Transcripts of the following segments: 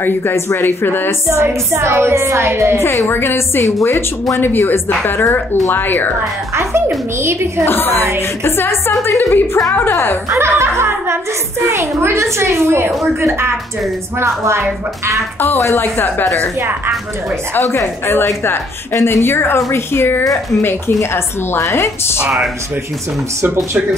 Are you guys ready for this? So I'm so excited. Okay, we're gonna see which one of you is the better liar. I think me because like Is that something to be proud of? I'm not proud of it. I'm just saying. We're just saying we, we're good actors. We're not liars. We're actors. Oh, I like that better. yeah, We're great actors. actors. Okay, I like that. And then you're over here making us lunch. I'm just making some simple chicken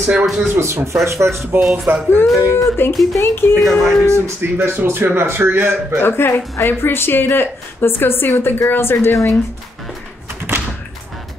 sandwiches with some fresh vegetables, that kind of thing. thank you, thank you. I think I might do some steamed vegetables too. I'm not sure yet, but Okay, I appreciate it. Let's go see what the girls are doing.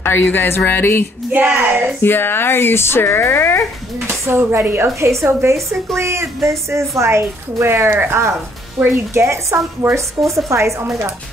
Are you guys ready? Yes. Yeah, are you sure? I'm so ready. Okay, so basically this is like where um where you get some where school supplies. Oh my god.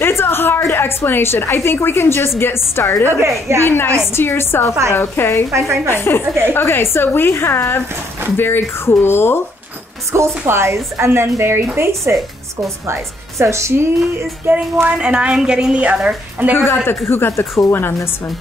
it's a hard explanation. I think we can just get started. Okay, yeah, Be nice fine. to yourself, Fine. okay? Fine, fine, fine. Okay. Okay, so we have very cool. School supplies and then very basic school supplies. So she is getting one and I am getting the other. And they Who were got like, the Who got the cool one on this one?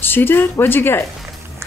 She did. What'd you get?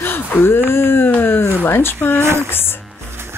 Ooh, lunchbox.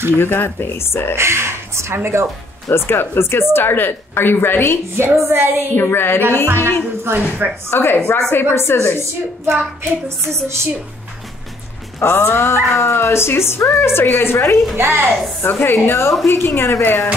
You got basic. It's time to go. Let's go. Let's get started. Are you ready? Yes. You ready. You Gotta find out ready? who's going first. Okay, rock paper scissors. Shoot, rock, paper, scissors, shoot. Oh, she's first. Are you guys ready? Yes. Okay, no peeking, Annabea.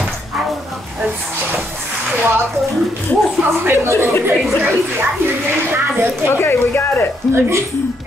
Okay, we got it.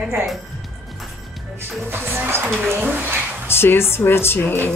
Okay. Make sure she's She's switching.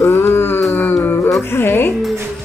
Ooh, okay.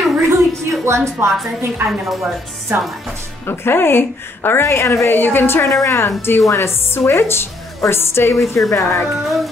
A really cute lunchbox. I think I'm gonna love it so much. Okay. All right, Annabelle, you can turn around. Do you want to switch or stay with your bag? Um,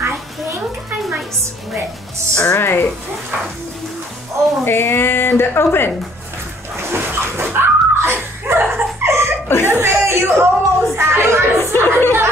I think I might switch. All right. Oh. And open. Annabelle, you almost had it.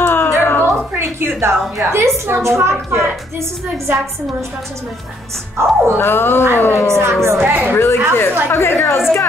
What? They're Oh, both pretty cute though. Yeah. This They're lunchbox, pretty my, this is the exact same lunchbox as my friend's. Oh. oh Exactly. really I cute. was like- Okay, girls, go.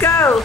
Go. Go.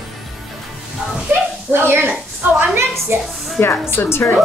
Okay. Wait, oh. you're next. Oh, I'm next? Yes. Yeah, so turn.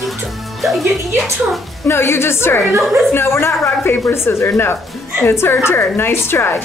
You took. You, you took. No, you just turn. No, we're not rock, paper, scissors. No. It's her turn. Nice try.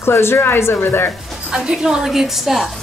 Close your eyes over there. I'm picking all the good stuff.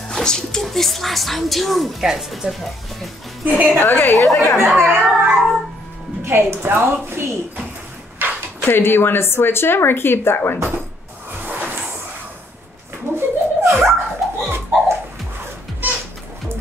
She this last time too. Guys, it's okay. Okay, here's the come. Okay, don't peek. Okay, do you want to switch him or keep that one?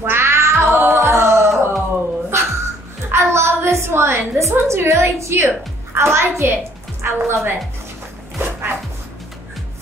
Wow. Oh. I love this one. This one's really cute. I like it. I love it. I-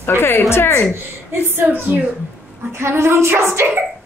Okay, Excellent. turn. It's so cute. I kind of don't trust her.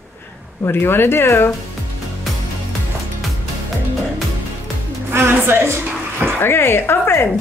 What do you want to do? I'm gonna switch. Okay, open.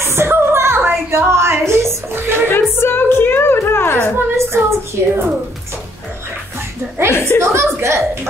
so well. Oh my gosh. This one, It's so cute, this one is so That's cute. cute. Hey, it still goes good.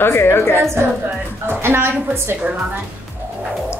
Okay, It okay. does go good. And now I can put stickers on it.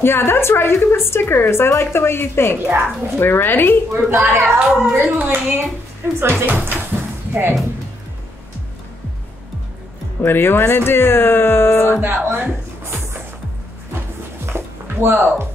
Yeah, that's right. You can put stickers. I like the way you think. Yeah. We ready? We're got it. Oh, really? I'm switching. Okay. What do you want to On do? that one. Whoa.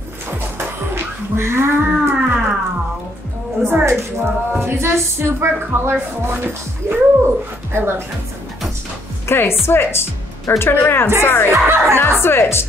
Wow. Those are adorable. These are super colorful and cute. I love them so much. Okay, switch. Or turn around. Sorry. Not switch.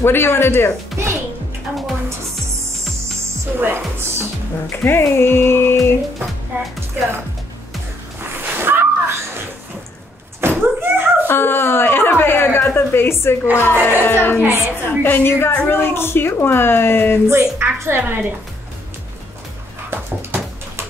What do you want to do? I think I'm going to switch. Okay. Let's go. Look at how cute. Oh, Annabelle got the basic ones. It's okay. It's okay. And you got really cute ones. Wait, actually, I have an idea.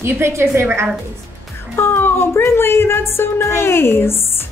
You pick your favorite out of these. Oh, Brinley, that's so nice.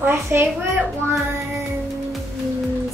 My favorite one.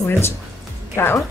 Which? That one?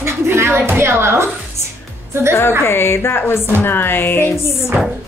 And I like yellow. So this one Okay, that was nice. Thank you, Lily.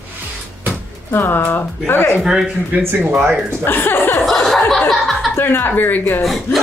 Aw. we have some Okay, very convincing liars. they're not very good. so good.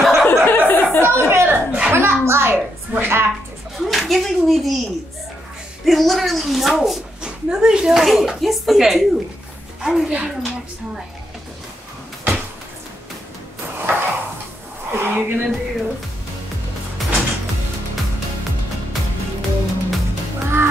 We're not liars. We're actors. Who's giving me these? They literally know. No, they don't. Yes, they Okay. do. I'm getting them next time. What are you gonna do?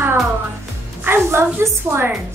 Wow. I love this one.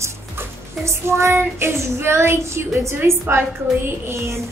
This one is really cute. It's really sparkly and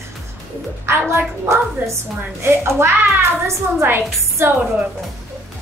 I like love this one. It, wow, this one's like so adorable.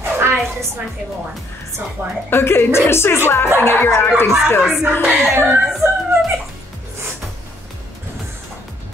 I this is my favorite one so far. Okay, she's laughing at your acting skills.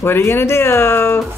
What are you gonna do?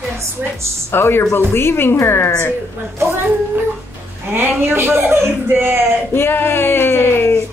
Gonna switch Oh, you're believing her. to one open. And you believed it. Yay!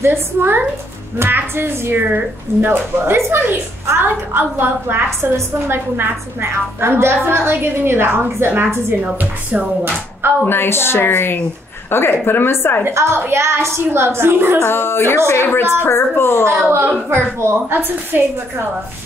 This one matches your notebook. This one, I like. I love black, so this one like will match with my outfit. I'm definitely giving you that one because it matches your notebook so well. Oh, Nice sharing. Okay, put them aside. Oh yeah, she loves that. one. Oh, your favorite's I purple. I love purple. That's her favorite color.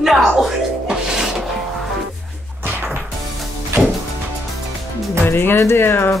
No. What are you gonna do?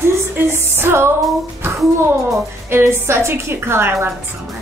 This is so cool. It is such a cute color. I love it so much.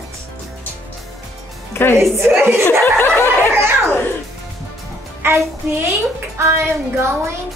Okay. I think I'm going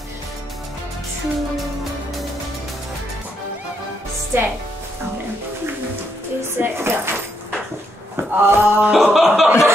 to stay. Okay. You say go. Oh.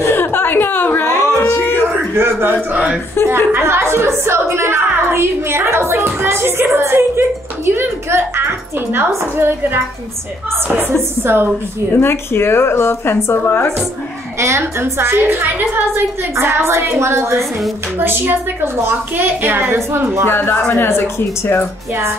I know, oh, right? Oh, she got her good that time. I thought she was so gonna not believe me. And I was like, she's gonna take it. You did good acting. That was a really good acting skill. This is so cute. Isn't that cute? A little pencil box. And I'm sorry. She kind of has like the I exact have like same one of the same things. but she has like a locket. yeah, and, this one locks. Yeah, that one has a key too. Yeah.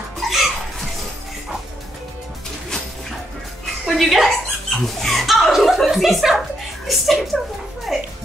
What'd you get? Oh, you stepped, you stepped on my foot.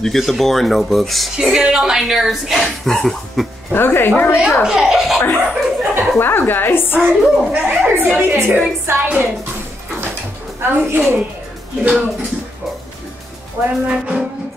You get the boring notebooks. She's getting on my nerves. Okay, here we go. Okay. Wow, guys. Are You're getting too excited. okay. What am I doing?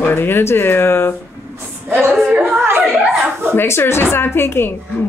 What are you gonna do? Close your oh, eyes. Make sure she's not peeking. Hmm.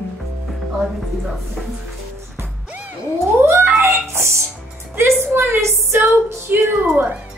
What? This one is so cute.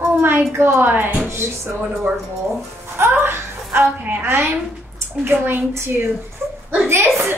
Oh my gosh. You're so adorable. Oh, okay, I'm going to this.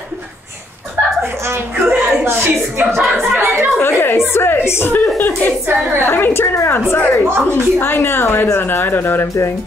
I'm, I love She's it. speechless. Okay, switch. Turn around. I mean, turn around. Sorry. I know. I don't know. I don't know what I'm doing.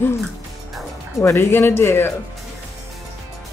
What are you gonna do?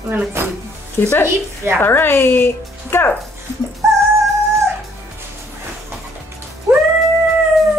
I'm gonna keep. Keep it. Keep. Yeah. All right. Go.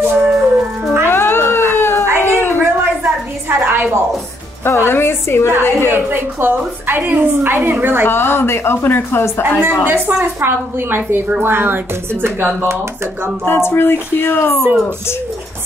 Wow. I didn't realize that these had eyeballs. Oh, let me see. What yeah, do and they do? they, they close. I didn't. I didn't realize. Oh, they open or close the eyeballs. and eyeballs. then this one is probably my favorite one. I like this It's a gumball. It's a gumball. That's really cute.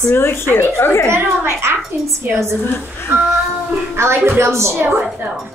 Really cute. I need to get Okay. better on my acting skills. Um, I like the gumball. Chill it though.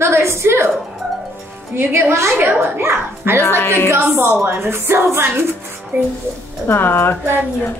No, there's two. You get one, I get one. Yeah. I just like the gumball one. It's so fun. Thank you. Aw. Love you.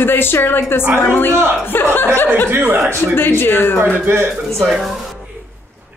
Do they share like this I don't normally? know. Yeah, they do actually. They share do. quite a bit. But it's like,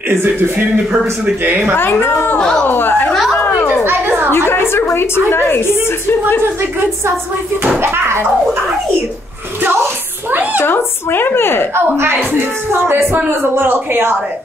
is it defeating the purpose of the game? I don't know. I No, don't we know. just- I just- you I guys are way too I'm nice. just getting too much of the good stuff, so I feel bad. Oh, I. Don't slam. Don't slam it. Oh, Guys, this one was a little chaotic.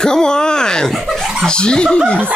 Come on. Jeez.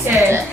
Okay.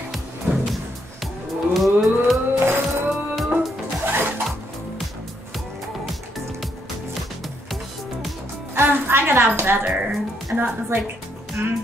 I got out better. I don't. It's like. Mm.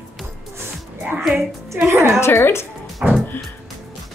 Okay, turn around. Turn.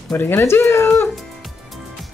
What are you gonna do?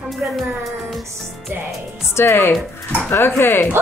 I'm gonna stay. Stay. Okay. Am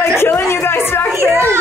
I killing you guys back there?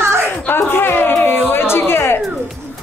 Okay. What'd you get?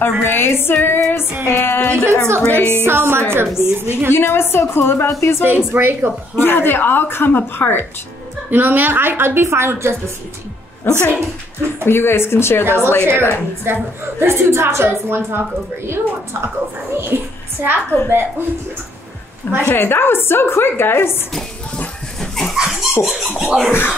Erasers and We can so, there's so much of these. We can. You know what's so cool about these they ones? break apart. Yeah, they all come apart. You know, man, I, I'd be fine with just a sushi. Okay. Well, you guys can share Yeah, those we'll later. share then. these, definitely. There's two tacos. One taco for you, one taco for me. Taco Bell. Okay, that was so quick, guys.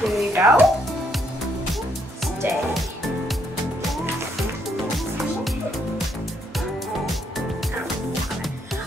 there you go. Stay.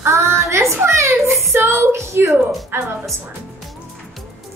Uh, this one is so cute. I love this one.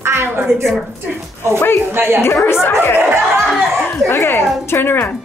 I love this one. Wait, Not yet. give her a second. okay, turn around.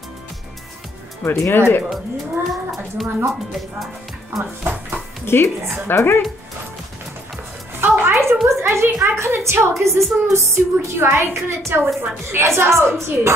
What are you gonna do? Until I'm not very far. I'm gonna Keep? Okay. Oh, I was I didn't I couldn't tell because this one was super cute. I couldn't tell which one. That's why I was confused.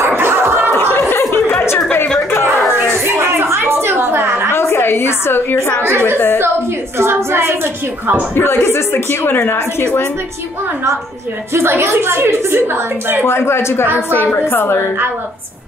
you got your favorite color. so I'm still glad. I'm Okay, you so you're happy Yours with is it. so cute. Because I was This is a cute color. You're like, is this the cute one or not like, cute is this one? the cute one or not the cute one? She's like, I it's really a like cute, the it's cute not one, Well, I'm glad you got I your favorite color. One. I love this one.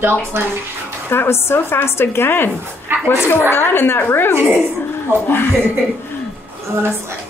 Don't swing. That was so fast again. What's going on in that room? I'm gonna swing.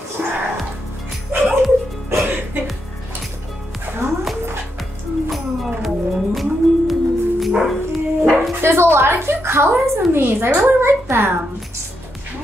There's a lot of cute colors in these. I really like them.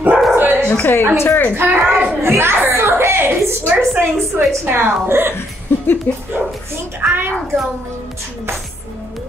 Okay, turn. That's switch. We're saying switch now. I think I'm going to switch.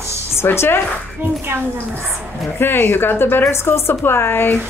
Switch it. I think I'm gonna switch. Okay, who got the better school supply?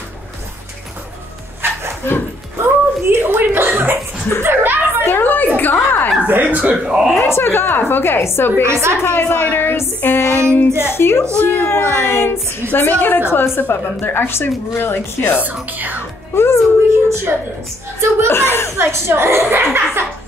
Oh, the, wait a minute. They're like gone. They took off. They took off. Okay, so basic highlighters and And, cute cute ones. Let me So get a so. close up of them. They're actually really cute. So cute. Woo. So we can show this. So we'll like like show.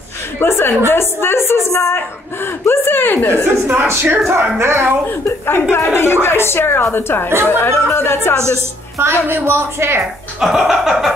Listen, this this is not. Listen, This is not share time now. I'm glad that you guys share all the time, but I don't know that's how this. Fine, we won't share.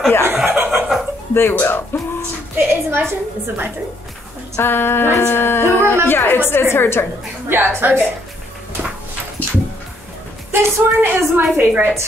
Yeah, they will. Is it my turn? Is it my turn? Uh, remembers yeah, it's it's her turn. Yeah. it's. Okay. This one is my favorite.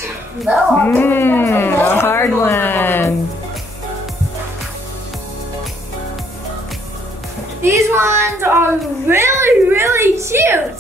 Mm, a hard one. These ones are really really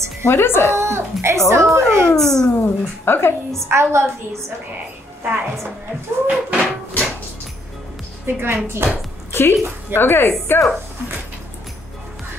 cute. What is it? And so it's. Oh, okay. These, I love these. Okay, that is adorable. The grand Key? Keep. Okay, go.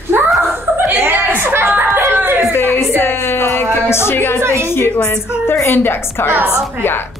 No, Index Basic. She Oh, got the cute index ones. cards? They're index cards. Oh, okay. Yeah.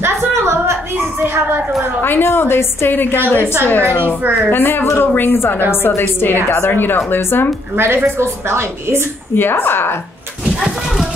That's what I love about these. Is they have like a little. I know they stay together least too. I'm ready for and they have little rings on them, so they stay Yeah, together and you don't lose them. I'm ready for school spelling bees. Yeah. That's what I love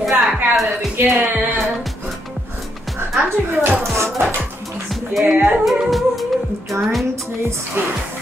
about Back at it again. I'm drinking a little mama. Yeah. dude. Going to speak.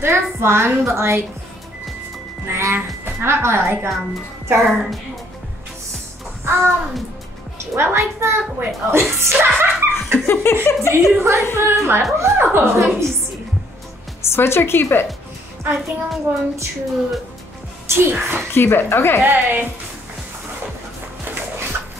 They're fun, but like, nah, I don't really like them. Turn. Um, do I like them? Wait, oh. Do you like them? I don't know. Let me see. Switch or keep it? I think I'm going to teeth. Keep it. Okay. Okay.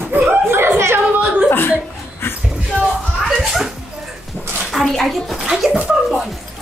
Lipstick. So I, Addie, I get the I get the fun one.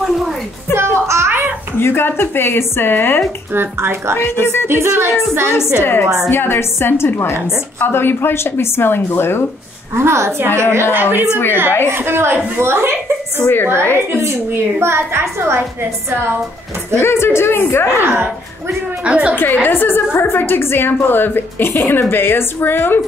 I get the fun one. so I, You got the basic. And then I got And this. you got These the are like scented sticks. ones. Yeah, they're scented ones. they're Although you probably shouldn't be smelling glue. I know that's Yeah. I don't know. It's weird, like- right? I'd be like, what? It's weird, What? right? It's gonna be weird. but I still like this. So You guys are doing good. Yeah. we're doing good. so- Okay, this is a perfect example of Annabea's room,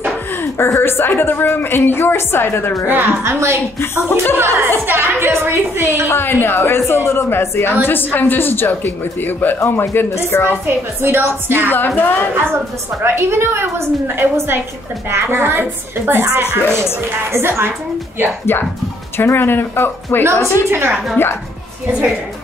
or her side of the room, and your side of the room. Yeah, I'm like, oh, you gotta stack everything. I know it's a little messy. I'm like- just I'm just joking with you, but oh my goodness, This girl, is my favorite. We don't stack. you love that? I love this one, right? Even though it was it was like the bad Yeah, one, it's- it's but cute. I actually I Is it my turn? Yeah. Yeah. Turn around and oh wait, No, was she turn around. No. Yeah. It's her turn.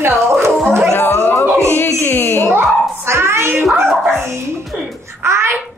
No. No peeking. I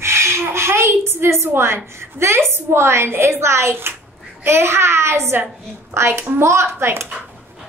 hate this one. This one is like it has like more like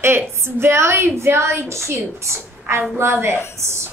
it's very very cute. I love it.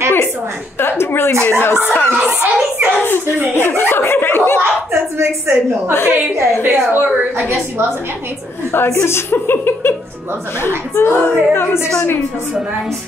Excellent. That really made no sense. Any sense to me. Okay. That's mixed signal. Okay, Okay, face go. forward. I guess she loves it and hates it. I guess. she Loves it and hates it. Oh, that was funny. Feels so nice.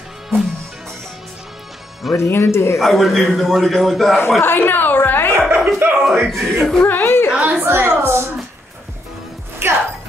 What are you gonna do? I wouldn't even know where to go with that one. I know, right? no idea. Right? Honestly. Go.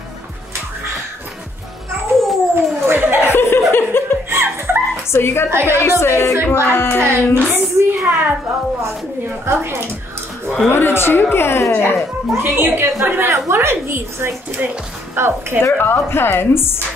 So you got the I got the basic, basic black ones. pens. And we have a lot of them. Okay. What did you get? Can you get Wait a that? minute. What are these? Like, do they? Oh, okay. They're all pens.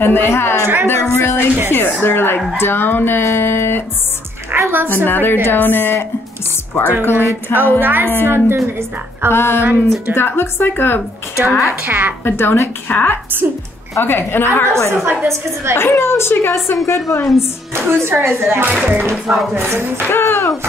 And they have, I they're really like cute. They're like donuts, I love stuff another like this. donut, sparkly pen. Oh, that's not donut. Is that? Oh, Um, that is a donut. that looks like a donut cat. cat. A donut cat? Okay, and a I heart love stuff like this because of like. I know, she got some good ones. Whose turn is it? My turn. It's my turn. Go!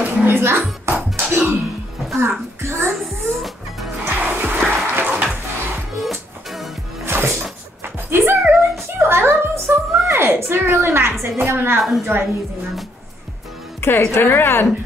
Okay, Please now. Um, These are really cute. I love them so much. They're really nice. I think I'm gonna enjoy using them. Okay, turn around.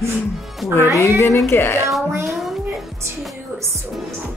What are you gonna get? Going to swim.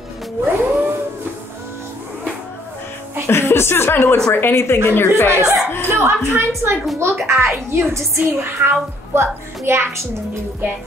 She's trying to look for anything in your face. No, I'm trying to like look at you to see how what reaction you get.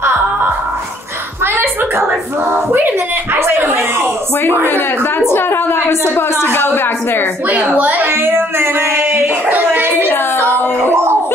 Ah, my eyes look colorful. Wait a minute. I wait a minute. Wait a minute, that's not how that was supposed to go back there. Wait, what? Wait a minute. This is so cool.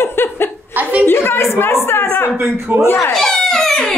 I think You guys messed that up. Something cool. Yes,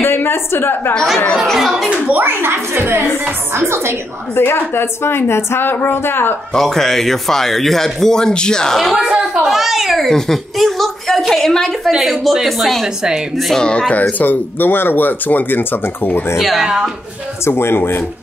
they messed it up back I'm gonna there. get something boring after this. I'm still taking those. Yeah, that's fine. That's how it rolled out. Okay, you're fired. You had one job. It was her fault. Fired. they look okay. In my defense, they, look, the, same. the same. They- Oh, okay. So no matter what, someone's getting something cool then. yeah. It's a win-win.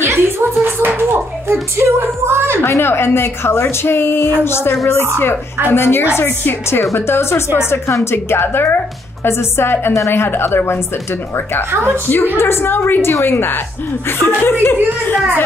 Yeah. These ones are so cool. They're two in one. I know, and they color change. They're really cute. And then love yours are cute too. But those were supposed to come together as a set, and then I had other ones that didn't work out. How much? You, there's no redoing that.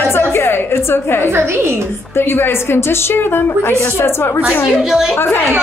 It's okay. It's These okay. are these. That you guys can just share them. I guess share- that's what we're Like doing. usually. Okay.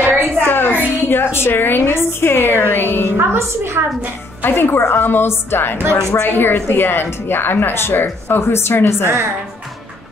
Sharing So, yep, sharing is caring. How much do we have next? I think we're almost done. Like We're right here at the end. Yeah, I'm not sure. Oh, whose turn is it? Uh,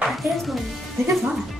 I think it's mine. I think it's mine. I think it's mine.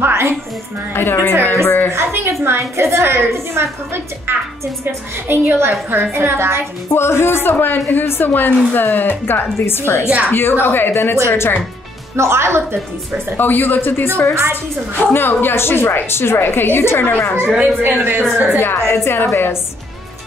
It's mine. I it's mine. I don't It's hers. remember. I think it's mine because It's then I have hers. to do my perfect acting skills, and you're like Her perfect and I'm like. Well, who's the one? Who's the one that got these first? Yeah. You? No, okay, then it's her turn. No, I looked at these first. I think. Oh, you looked at these no, first? I, these are mine. no, yeah, she's right. She's right. Okay, you Is it turn around. turn? It's Annabea's turn. Yeah, it's Annabea's.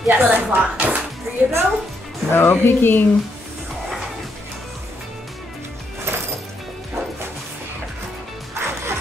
Yes. What I thought. Here you go. No peeking.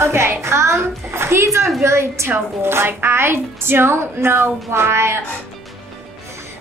Okay, um, these are really terrible. Like, I don't know why,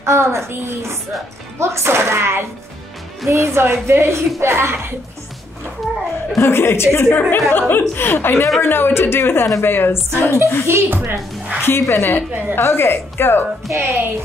um, these look so bad. These are very bad. Okay, turn around. I never know what to do with Annabea's. Keep them. Keeping it. Keeping it. Okay, go. Okay.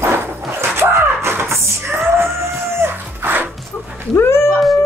Woo!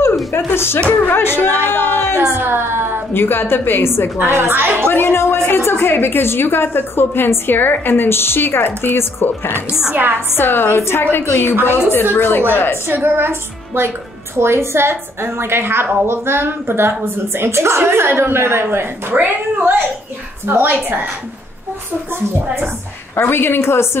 You got the sugar rush And ones. I got You got the basic ones. I- but you know what? It's okay because you got the cool pens here and then she got these cool pens. yeah, So basically technically you both did really collect good. Sugar Rush like toy sets, and like I had all of them, but that was insane. It I don't know they went. Bryn Lake. It's my turn. That's so fast. Are we getting close to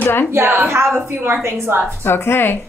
done? Yeah, Yeah. we have a few more things left. Okay.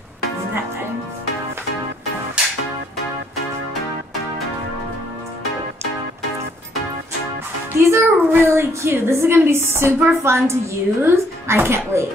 These are really cute. This is gonna be super fun to use. I can't wait.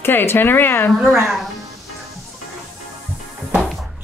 Okay, turn around. Turn around.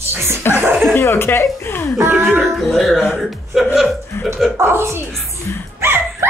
you okay? Look at her um, glare at her. Oh, jeez.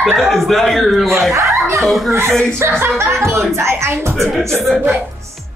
That, is that your like poker face or something? That Like, means I, I need to split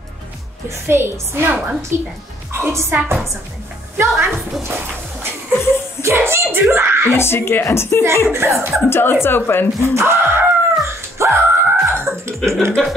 your face. No, I'm keeping. You're just act like something. No, I'm. Can she do that? Yes, she can. No. Until it's open. Ah! Ah!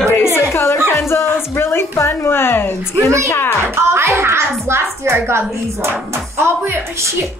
Basic color pencils, really fun ones in a pack. I had last year. I got these ones. Oh, wait, she.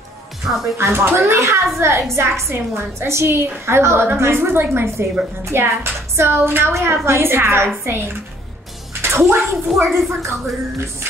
Oh, Aubrey. I'm Lily has the exact same ones, and she. I oh, love never these were like my favorite pencils. Yeah. So now we have like These the exact same. 24 different colors.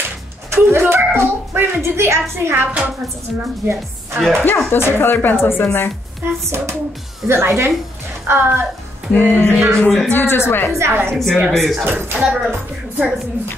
The purple. Wait a minute. Do they actually have colored pencils in them? Yes. Yeah. Yeah, those are colored pencils in there. That's so cool. Is it my turn? Uh, Here's what- You just who's went. acting It's skills? Annabea's turn. I never remember.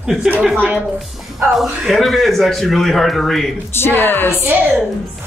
Still pliable. Annabea is actually really hard to read. She is. is.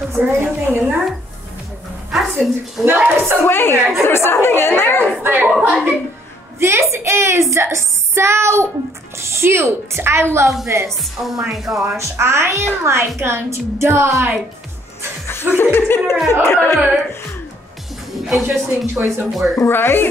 Is there anything in that? Actually, Wait, there's something in there? This is so cute. I love this. Oh my gosh. I am like going to die. Interesting choice of word. Right?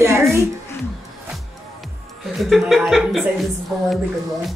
Look into my eye and say this is the one, the good one.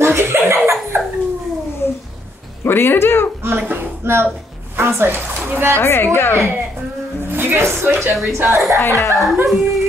What are you gonna do? I'm gonna, no, honestly. You got Okay, go. go. You guys switch every time. I know.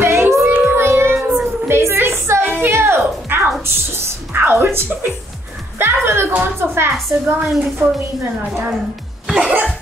Basic cleanse. Basic so cute. Ouch. Ouch. That's why they're going so fast. They're going before we even are done.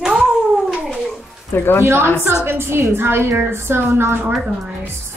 no. They're going You know, I'm so confused how you're so non-organized.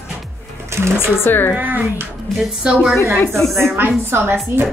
This is her. It's so organized over there. Mine's so messy.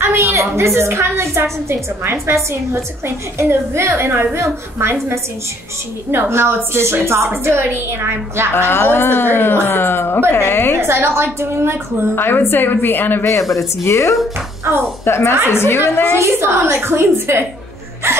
I mean, this is kind of the exact same thing. So mine's messy and hers are clean. In the room, in our room, mine's messy and she, she no, No, it's different. she's It's opposite. dirty and I'm Yeah, I'm always the dirty one. Oh, But okay. Because I don't like doing my clothes. I would say it would be Annabea, but it's you? oh That mess I is you in there? She's the one that cleans it.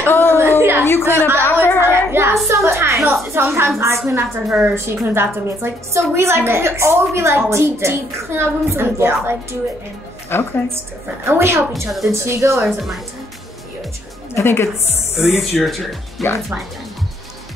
Oh, Yeah. you clean up I after always- her? Yeah, Well, sometimes. But, no, sometimes I clean after her. She cleans after me. It's like So we like Mix. we all be like Always deep, deep clean our rooms, so we And both yeah. like do it and Okay. it's different, and we help each other. Did she go or is it my turn? it. You each other. I think it's. I think it's your turn. Yeah. It's my turn.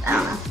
I don't know.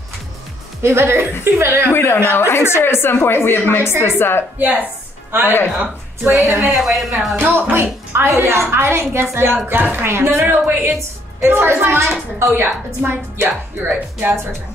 We better. We better. We don't know. I'm sure at some point we have mixed this up. Yes. I Okay. know. Wait a minute, wait a minute. No, wait. I Oh, didn't. yeah. I didn't guess any Yeah, yeah. crayons. No, no, no, wait, it's it's No, it's turn. my turn. Oh yeah. It's my turn. Yeah, you're right. Yeah, it's her turn.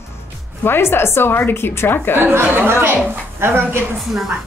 Why is that so hard to keep track of? Okay. Everyone get this in their mind.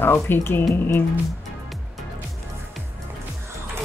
Oh, peeking.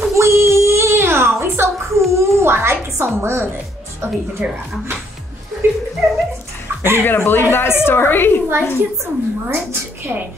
Wow, it's so cool. I like it so much. Okay, you can turn around now. Are you gonna believe that story? I like it so much. Okay,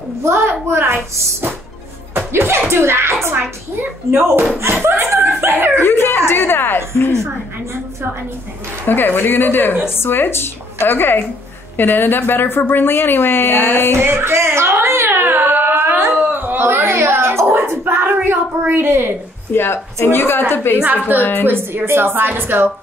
what would I? You can't do Oh, that. I can't. No. You can't do that. Fine, I never felt anything. Okay, what are you gonna do? Switch? Okay. It ended up better for Brinley anyway. Yes, It did. Oh yeah. Oh, yeah. Oh, it's battery operated. Yep. And you got the basic You have to one. twist it yourself, and I just go.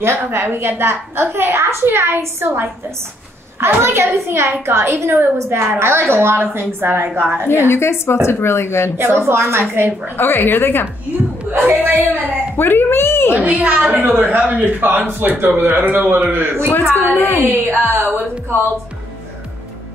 Yep. Okay, we get that. Okay, actually, I still like this. I like everything I got, even though it was bad. I like a lot of things that I got. Yeah, you guys both did really good. Yeah, so far, my favorite. Okay, here they come. Okay, wait a minute. What do you mean? We I have don't know. They're having a conflict over there. I don't know what it is. We What's had going on? a uh, what is it called?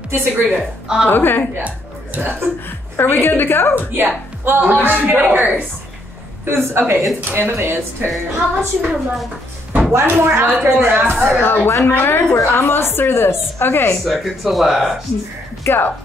Disagreement. um, Okay. Yeah. So, Are we good to go? yeah. Well, Where did I'm gonna go? curse. Who's okay? It's Annabea's turn. How much you have left? One more One after more this. after. Uh, one more. We're almost through this. Okay, Second to last. go.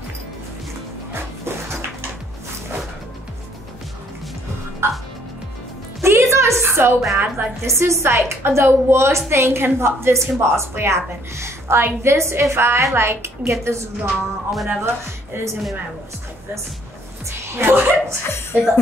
These are so bad. Like this is like the worst thing can this can possibly happen. Like this, if I like get this wrong or whatever, it is gonna be my worst. Like this.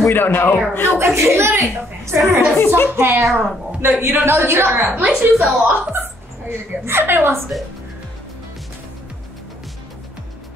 We don't know. No, it's literally okay. It's so terrible. No, you don't. No, have to you turn don't. around. My shoe fell off. Oh, you're good. I lost it.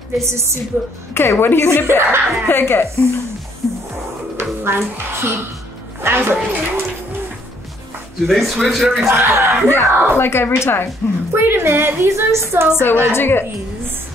This is super. Okay, what are you gonna pick? Pick it. Mine keep. I'm sorry. Do they switch every time? Yeah, like every time. Wait a minute. These are so. So what'd you get? These.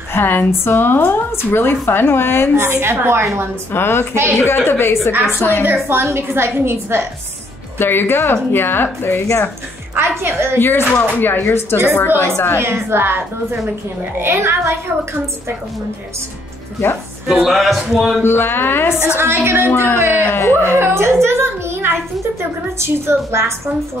Pencils, really fun ones. I got boring ones. Okay, Hey, you got the basic this Actually, time. they're fun because I can use this. There you go. Yeah, there you go. I can't really. Yours won't. Yeah, yours doesn't Yours work like that. can't use that. Those are mechanical. and I like how it comes with like a horn test. Yep. The last one. Last And I'm gonna do it. one. Woohoo. This doesn't mean I I think that they're gonna choose the last one for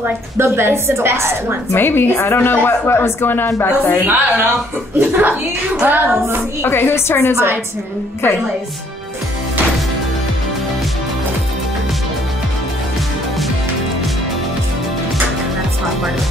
like The it's best the best one. one. So Maybe. this I don't know what, what was going on back there. I don't know. you will um, see. Okay, whose turn is My it? turn. Okay. Anyways. That's not part of it.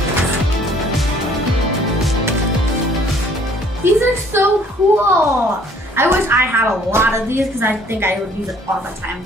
These are so cool. I wish I had a lot of these because I think I would use it all the time.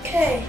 Okay.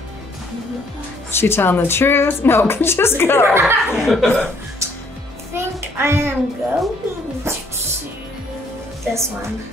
Mm-hmm. She telling the truth? No, just go. I think I am going to choose this one.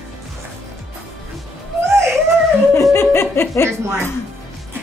There's more.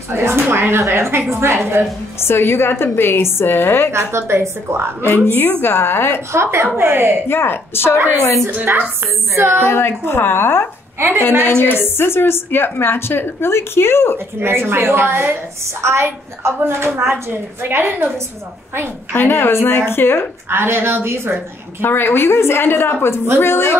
There's more. I know they're like that. so you got the basic, Got the basic one. and you got pop it. It. yeah. Show everyone. That's, that's so They like pop, And it and then your scissors. Yep, match it. Really cute. I can Very measure my cute. head with this. What? I I would never imagine. Like I didn't know this was a thing. I know, didn't isn't that cute? I didn't know these were a thing. All right, well, you guys ended up with With really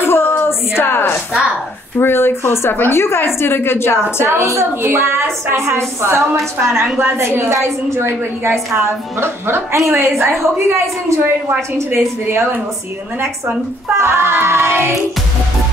cool stuff. Stuff. Really cool stuff. And you guys did a good job too. That was a Thank you. blast. I had fun. so much fun. I'm glad that you guys enjoyed what you guys have. what up Anyways, I hope you guys enjoyed watching today's video, and we'll see you in the next one. Bye. Thank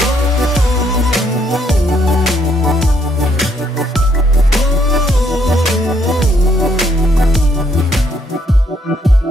Oh!